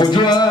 وجوه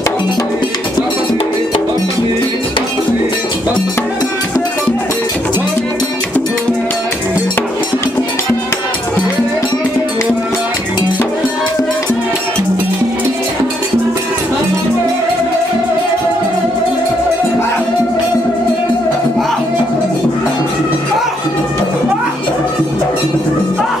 Ah!